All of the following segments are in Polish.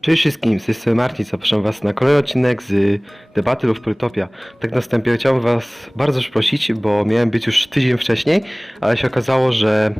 Cześć wszystkim, z tej strony zapraszam was na kolejny odcinek z Battle of Prytopia. Tak na wstępie chciałbym was bardzo prosić, bo miałem być już tydzień wcześniej, ale się okazało, że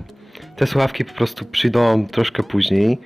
te słuchawki po prostu przyjdą troszkę później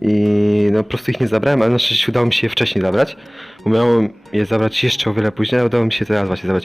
i no po prostu ich nie zabrałem, ale na szczęście udało mi się je wcześniej zabrać, bo miałem je zabrać jeszcze o wiele później, ale udało mi się teraz właśnie zabrać.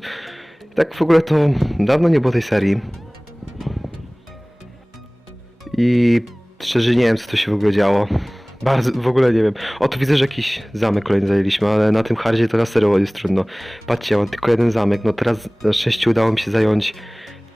I tak w ogóle to dawno nie było tej serii i szczerze nie wiem co to się w ogóle działo. Bardzo, w ogóle nie wiem. O, widzę, że jakiś zamek kolejny zajęliśmy, ale na tym hardzie to na serio jest trudno. Patrzcie, ja mam tylko jeden zamek. No teraz na szczęście udało mi się zająć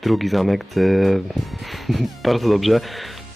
drugi zamek. To... Bardzo dobrze.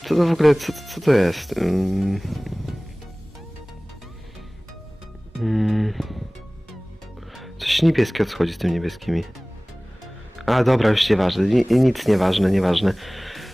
Co to w ogóle, co, co to jest? Mm. Mm. Coś niebieskie odchodzi z tym niebieskimi. A dobra, już nieważne. Ni nic nieważne, nieważne.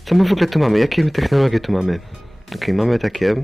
Co my w ogóle tu mamy? Jakie technologie tu mamy? Okej, mamy takie.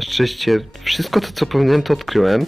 Szczęście wszystko to co powinienem to odkryłem.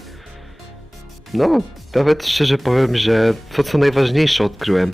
No, nawet szczerze powiem, że to co najważniejsze odkryłem.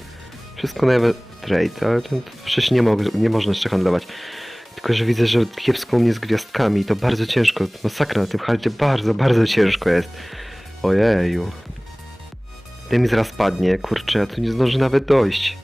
Wszystko najważniejsze. Trade, ale to przecież nie, mo nie można jeszcze handlować. Tylko, że widzę, że kiepsko u mnie z gwiazdkami. To bardzo ciężko. Masakra na tym hardzie bardzo, bardzo ciężko jest. Ojeju. Ten mi zaraz padnie. Kurczę, ja tu nie zdążę nawet dojść.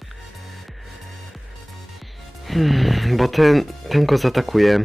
Hmm, bo ten, ten go zaatakuje.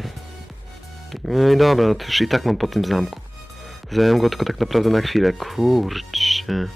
No i dobra, no to już i tak mam po tym zamku. Zająłem go tylko tak naprawdę na chwilę. Kurczę.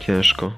Ciężko.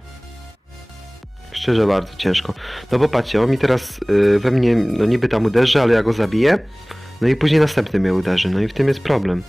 Szczerze bardzo ciężko. No bo patrzcie, on mi teraz y, we mnie, no niby tam uderzy, ale ja go zabiję. No i później następny mnie uderzy. No i w tym jest problem.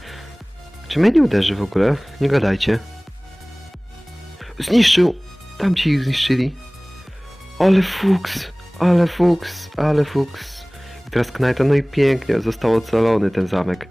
Czy mnie nie uderzy w ogóle? Nie gadajcie. Zniszczył! Tam ci ich zniszczyli. Ale fuks! Ale fuks! Ale fuks! Teraz Knighta, no i pięknie, został ocalony ten zamek.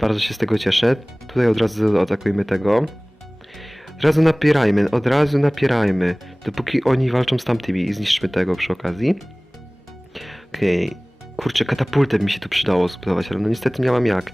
Bardzo się z tego cieszę. Tutaj od razu atakujmy tego. Od razu napierajmy, od razu napierajmy. Dopóki oni walczą z tamtymi i zniszczmy tego przy okazji. Okej. Kurczę, katapultę mi się tu przydało zbudować, ale no niestety nie mam jak.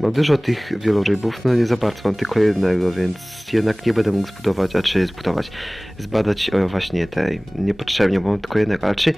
Mam dużo tych wielorybów, no nie za bardzo, mam tylko jednego, więc jednak nie będę mógł zbudować, a czy zbudować, zbadać o, właśnie tej, niepotrzebnie, bo mam tylko jednego, ale czy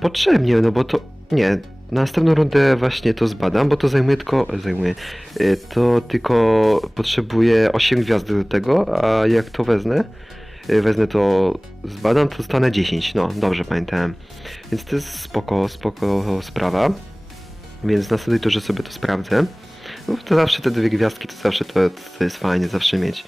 potrzebnie, no bo to, nie, na następną rundę właśnie to zbadam, bo to zajmuje tylko, zajmuje, y, to tylko potrzebuje 8 gwiazd do tego, a jak to wezmę, y, wezmę to, zbadam, to stanę 10, no, dobrze pamiętałem, więc to jest spoko, spoko sprawa, więc w następnej turze sobie to sprawdzę. No to zawsze te dwie gwiazdki, to zawsze to, to jest fajnie, zawsze mieć.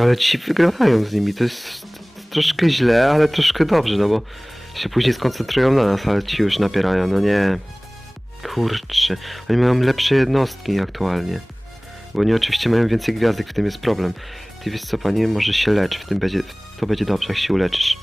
Ale ci wygrywają z nimi, to jest troszkę źle, ale troszkę dobrze, no bo się później skoncentrują na nas, ale ci już napierają, no nie. Kurczę, oni mają lepsze jednostki aktualnie. Bo oni oczywiście mają więcej gwiazdek, w tym jest problem. Ty wiesz co, panie, może się lecz, w tym będzie, to będzie dobrze, jak się uleczysz.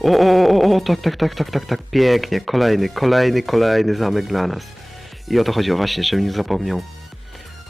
O, o, o, o, tak, tak, tak, tak, tak, tak, pięknie, kolejny, kolejny, kolejny zamek dla nas. I o to chodziło właśnie, żebym nie zapomniał.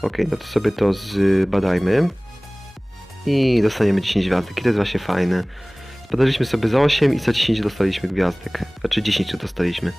Okej, no to sobie to zbadajmy. I dostaniemy 10 gwiazdek. I to jest właśnie fajne. Zbadaliśmy sobie za 8 i za 10 dostaliśmy gwiazdek. Znaczy 10 tu dostaliśmy.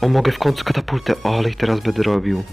O, mogę w końcu katapultę. O, ale ich teraz będę robił.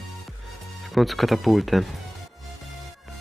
W końcu katapultę.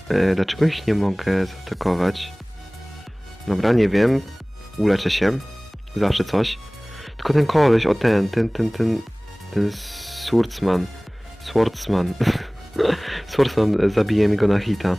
E, dlaczego ich nie mogę zaatakować? Dobra, nie wiem. Uleczę się. Zawsze coś. Tylko ten koleś, o ten, ten, ten, ten, ten Swordsman. Swordsman. Swordsman e, zabije mi go na hita.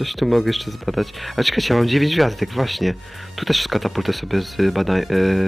Coś tu mogę jeszcze zbadać. A czekajcie, ja mam 9 gwiazdek, właśnie. Tu też z katapultę sobie zbadaj, e,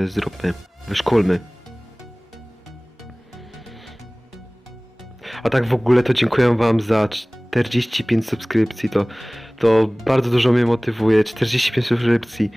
zróbmy. Wyszkolmy. A tak w ogóle to dziękuję wam za 45 subskrypcji. To, to bardzo dużo mnie motywuje. 45 subskrypcji.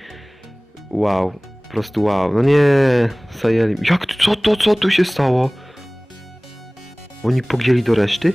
Wow. Po prostu wow. No nie, zajęli. Jak, co to, co tu się stało? Oni pogięli do reszty?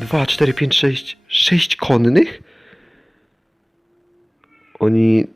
2, 4, 5, 6, 6 konnych? Oni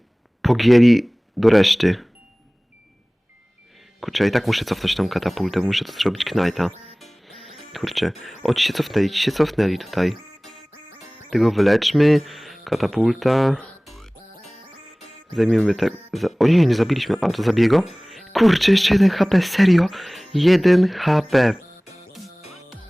pogięli do reszty. Kurczę, i tak muszę cofnąć tą katapultę, muszę to zrobić Knighta. Kurczę, o ci się cofnęli, ci się cofnęli tutaj. Tego wyleczmy, katapulta. Zajmiemy tak. Za... O nie, nie zabiliśmy. A to zabije go? Kurczę, jeszcze jeden HP, serio? Jeden HP.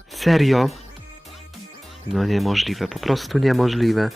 Serio? No niemożliwe, po prostu niemożliwe.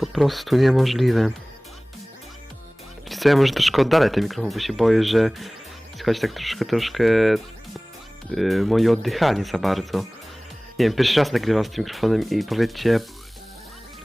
Po prostu niemożliwe. Wiecie co, ja może troszkę oddalę ten mikrofon, bo się boję, że słychać tak troszkę, troszkę yy, moje oddychanie za bardzo. Nie wiem, pierwszy raz nagrywam z tym mikrofonem i powiedzcie,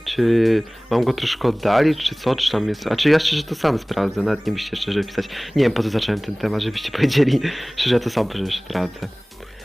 czy mam go troszkę oddalić, czy co, czy tam jest... A czy ja szczerze to sam sprawdzę, nawet nie musicie szczerze pisać. Nie wiem po co zacząłem ten temat, żebyście powiedzieli, że ja to sam sprawdzę.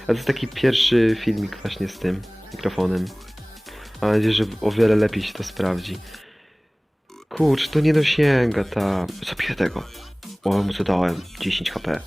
A to jest taki pierwszy filmik właśnie z tym mikrofonem. Mam nadzieję, że o wiele lepiej się to sprawdzi. Kurcz, to nie dosięga ta... Zabiję tego. O, mu zadałem 10 HP.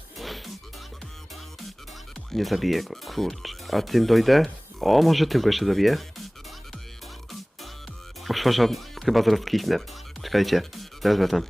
Nie zabiję go, kurcz. A tym dojdę? O, może tym go jeszcze zabiję? O, Przepraszam, chyba zaraz kichnę. Czekajcie, zaraz wracam.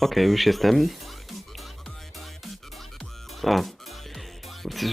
Okej, już jestem. A.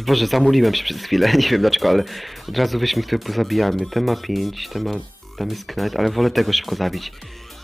Boże, zamuliłem się przez chwilę, nie wiem dlaczego, ale od razu weźmy tutaj pozabijamy. Ten ma 5, ten ma... tam jest Knight, ale wolę tego szybko zabić.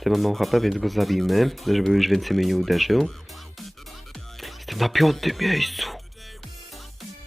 Ten ma mało HP, więc go zabijmy, żeby już więcej mnie nie uderzył. Jestem na piątym miejscu.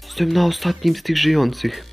Jestem na ostatnim z tych żyjących.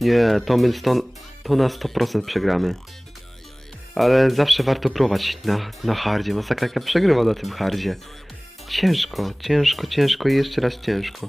Nie, to my to, to na 100% przegramy. Ale zawsze warto próbować na, na hardzie. Masakra jaka przegrywa na tym hardzie. Ciężko, ciężko, ciężko i jeszcze raz ciężko.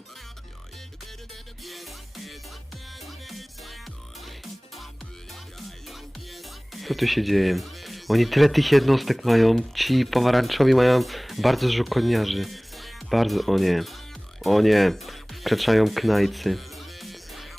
Co tu się dzieje? Oni tyle tych jednostek mają. Ci pomarańczowi mają bardzo dużo koniarzy. Bardzo, o nie. O nie. Wkraczają knajcy.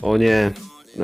O nie.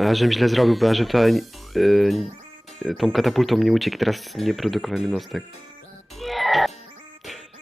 A żebym źle zrobił, bo ja że tutaj yy, tą katapultą nie uciekł, teraz nie produkowałem jednostek.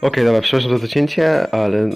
Okej, dobra, przepraszam za to cięcie, ale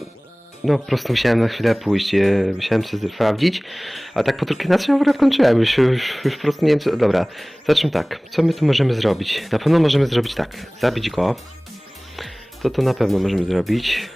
no po prostu musiałem na chwilę pójść, e, musiałem coś sprawdzić, a tak po drugie na co w ogóle kończyłem, już, już, już po prostu nie wiem co, dobra, zacznę tak, co my tu możemy zrobić? Na pewno możemy zrobić tak, zabić go, to to na pewno możemy zrobić,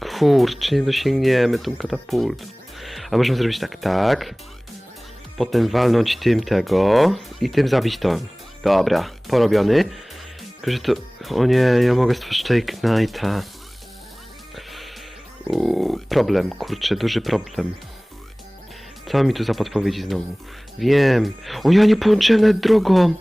kurczę, nie dosięgniemy tą katapultą, a możemy zrobić tak, tak, potem walnąć tym tego i tym zabić to, dobra, porobiony, tylko, że to... O nie, ja mogę stworzyć Take Knighta. Problem, kurczę, duży problem. Co mi tu za podpowiedzi znowu? Wiem. O ja nie połączyłem nawet drogą!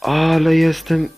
Ale jestem...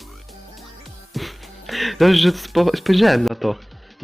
Dobrze, że spo... spojrzałem na to.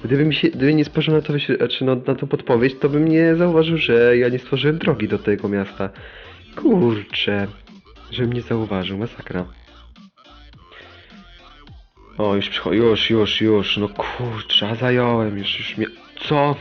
Gdyby mi się, gdyby nie spojrzał na to, wyświe- znaczy no, na tą podpowiedź, to bym nie zauważył, że ja nie stworzyłem drogi do tego miasta. Kurczę. Żebym nie zauważył, masakra. O, już przychodzi, już, już, już, no kurczę, a zająłem, już, już mnie... Co?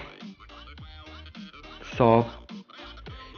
Co?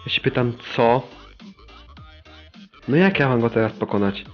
Ja się pytam, co? No jak ja mam go teraz pokonać?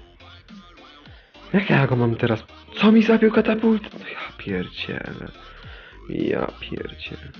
Jak ja go mam teraz... Co mi zabił katapult? No ja pierdzielę. Ja pierdzielę.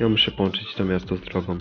Ja muszę połączyć to miasto z drogą.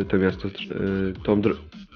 Y, To miasto z... y, Tą.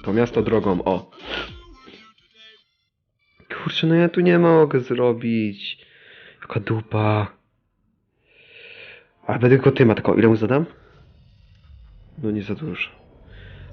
To miasto drogą, o. Kurczę, no ja tu nie mogę zrobić. Jaka dupa. A będę tylko tym, a tylko ile mu zadam? No nie za dużo.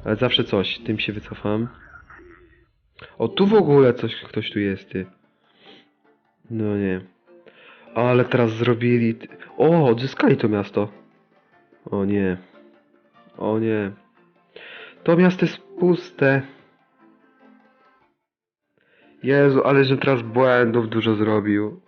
Ale zawsze coś, tym się wycofam. O, tu w ogóle coś, ktoś tu jest, ty. No nie. Ale teraz zrobili... O, odzyskali to miasto. O nie. O nie. To miasto jest puste. Jezu, ale że teraz błędów dużo zrobił.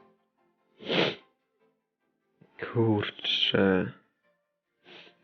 Kurczę.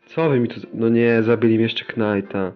Co wy mi tu... No nie, zabili mi jeszcze Knighta.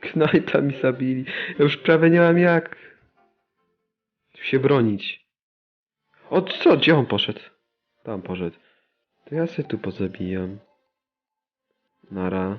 Knighta mi zabili. Ja już prawie nie mam jak się bronić. O co? Gdzie on poszedł? Tam poszedł. To ja sobie tu pozabijam. Nara.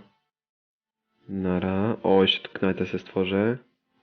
Nara. O, jeszcze tu knajtę sobie stworzę.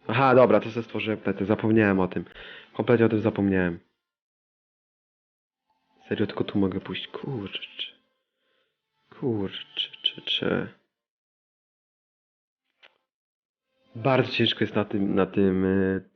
Aha, dobra, to sobie stworzyłem knajtę. Zapomniałem o tym. Kompletnie o tym zapomniałem. Serio, tylko tu mogę pójść. Kurczę. Kurczę, czy, czy. Bardzo ciężko jest na tym, na tym, y,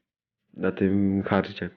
na tym hardzie.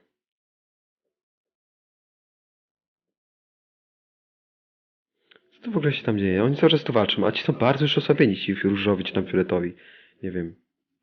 Tu w ogóle się tam dzieje? Oni cały czas tu walczą, a ci są bardzo już osłabieni, ci różowi czy tam fioletowi. Nie wiem.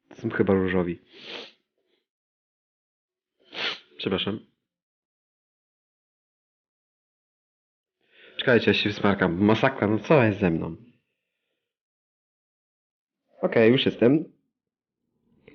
To są chyba różowi. Przepraszam. Czekajcie, ja się wysmarkam. Masakra, no co jest ze mną? Okej, już jestem.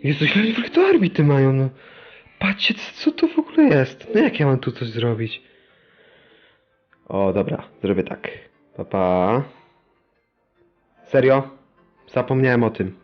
Jezu, ile oni to armii ty mają, no. Patrzcie, co to w ogóle jest? No jak ja mam tu coś zrobić? O, dobra, zrobię tak. Papa. Pa. Serio? Zapomniałem o tym.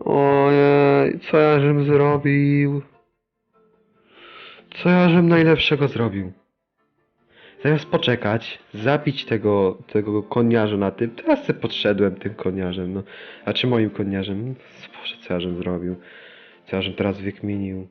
Ojej, co ja żem zrobił? Co ja żem najlepszego zrobił? Zamiast poczekać, zabić tego, tego koniarza na tym, teraz sobie podszedłem tym koniarzem, no. A czy moim koniarzem? Boże, co ja żem zrobił? Co ja żem teraz wykminił?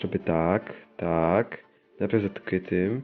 Zrobię tak, tak. Najpierw zaatakuję tym.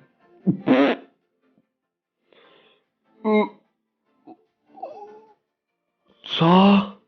Co?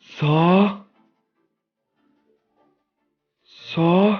Co? Co?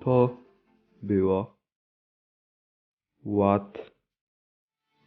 To było. What?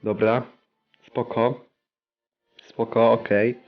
Dobra. Spoko. Spoko, okej.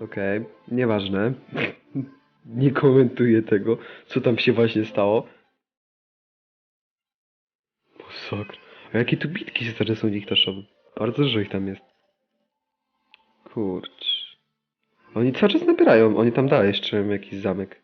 Okej, nieważne. Nie komentuję tego, co tam się właśnie stało. Masakra. A jakie tu bitki się zaraz u nich taszowe? Bardzo dużo ich tam jest. Kurcz. Oni cały czas nabierają, oni tam dalej jeszcze mają jakiś zamek.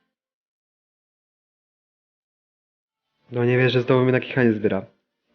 No nie wierzę, znowu mnie na kichanie zbiera.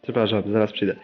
Przepraszam, zaraz przyjdę.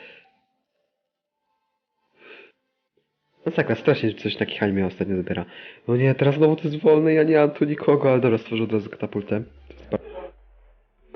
Masakra, strasznie, że coś na kichanie mnie ostatnio zabiera. No nie, teraz znowu to jest wolne, ja nie mam tu nikogo, ale dobra, stworzę od razu katapultę.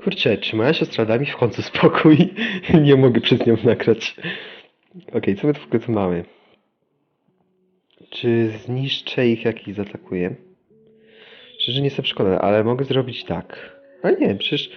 Kurczę, czy moja siostra da mi w końcu spokój? nie mogę przez nią nagrać. Okej, co my tu w ogóle tu mamy? Czy zniszczę ich, jak ich zaatakuję? Szczerze nie jestem przekonany, ale mogę zrobić tak. A nie, przecież...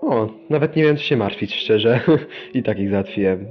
O, nawet nie wiem, co się martwić, szczerze. I tak ich załatwiłem.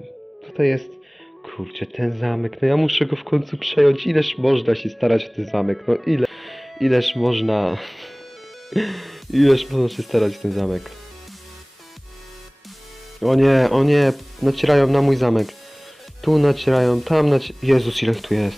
Tutaj jest... Kurczę, ten zamek, no ja muszę go w końcu przejąć. Ileż można się starać o ten zamek? No ile... Ileż można... Ileż można się starać ten zamek? O nie, o nie, nacierają na mój zamek. Tu nacierają, tam naci... Jezus, ile tu jest.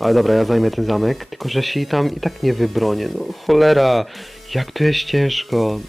Ale dobra, ja zajmę ten zamek, tylko że się i tam i tak nie wybronię. No cholera, jak to jest ciężko.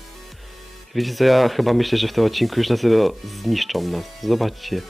Wiecie co, ja chyba myślę, że w tym odcinku już na serio zniszczą nas. Zobaczcie.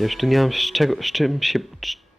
Ja już tu nie mam z czego, z czym się,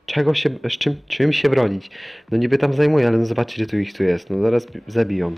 czego się, z czym, czym się bronić. No niby tam zajmuję, ale no zobaczcie, ile tu ich tu jest. No zaraz zabiją.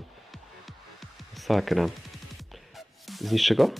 Sakra. Zniszczy go?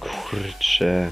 Kurczę.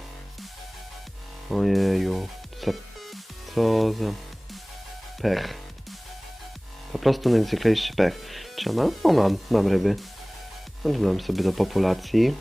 Ojeju. Co, co za pech. Po prostu najzwyklejszy pech. Czy ja mam? O mam, mam ryby. Dodam sobie do populacji.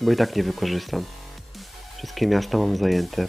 Bo i tak nie wykorzystam. Wszystkie miasta mam zajęte.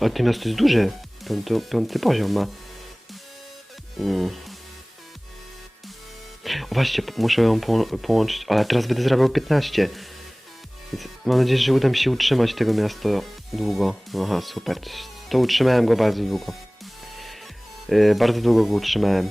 Ale to miasto jest duże. Piąty, piąty poziom ma. Mm. O właśnie, muszę ją po połączyć. Ale teraz będę zarabiał 15. Więc mam nadzieję, że uda mi się utrzymać tego miasta długo. Aha, super. To utrzymałem go bardzo długo. Yy, bardzo długo go utrzymałem.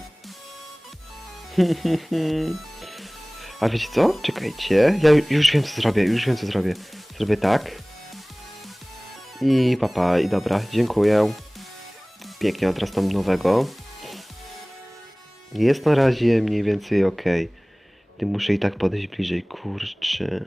A wiecie co? Czekajcie. Ja ju- już wiem co zrobię, już wiem co zrobię. Zrobię tak. I papa, i dobra, dziękuję. Pięknie, a teraz tam nowego. Jest na razie mniej więcej ok. Ty muszę i tak podejść bliżej, kurczę.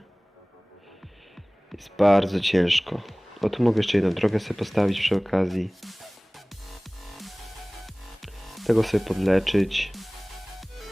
Jest bardzo ciężko. O, tu mogę jeszcze jedną drogę sobie postawić przy okazji. Tego sobie podleczyć.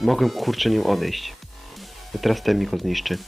Mogę kurczę nią odejść. A teraz ten mi go zniszczy.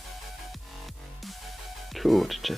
Kurczę.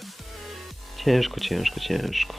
Ciężko, ciężko, ciężko.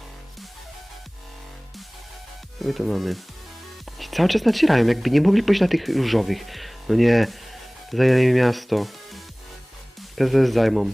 My to mamy? Cały czas nacierają, jakby nie mogli pójść na tych różowych. No nie. Zajęli mi miasto. PZS zajmą.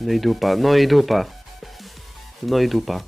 No i dupa, no i dupa. No i dupa.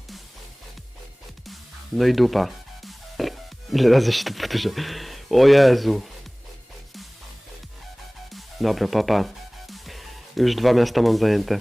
No i dupa. Ile razy się to powtórzę? O Jezu. Dobra, papa. Już dwa miasta mam zajęte.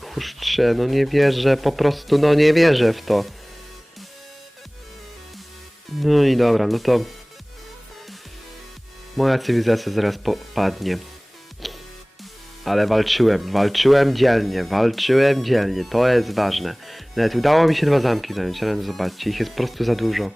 Kurczę, no nie wierzę, po prostu no nie wierzę w to. No i dobra, no to... Moja cywilizacja zaraz padnie. Ale walczyłem, walczyłem dzielnie, walczyłem dzielnie, to jest ważne. Nawet udało mi się dwa zamki zająć, ale no zobaczcie, ich jest po prostu za dużo.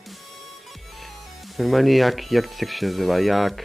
Normalnie jak, jak, jak się nazywa, jak...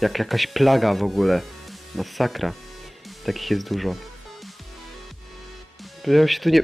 Jak jakaś plaga w ogóle. Masakra. Takich jest dużo. Ja się tu nie...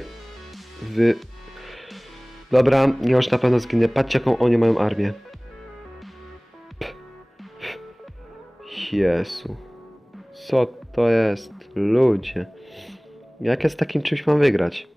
Wy... Dobra, ja już na pewno zginę. Patrzcie jaką oni mają armię. Jezu. Co to jest? Ludzie. Jak ja z takim czymś mam wygrać?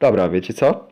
Dobra, wiecie co?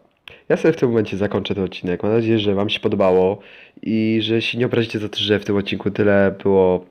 Ja sobie w tym momencie zakończę ten odcinek. Mam nadzieję, że Wam się podobało i że się nie obrazicie za to, że w tym odcinku tyle było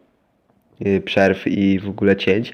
y, przerw i w ogóle cięć.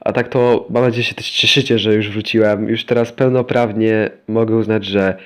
A tak to mam nadzieję, się też cieszycie, że już wróciłem. Już teraz pełnoprawnie mogę uznać, że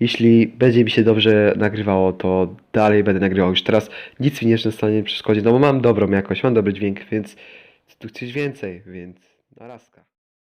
jeśli będzie mi się dobrze nagrywało, to dalej będę nagrywał. Już teraz nic mi nie stanie przeszkodzić, no bo mam dobrą jakość, mam dobry dźwięk, więc tu chcieć więcej, więc narazka.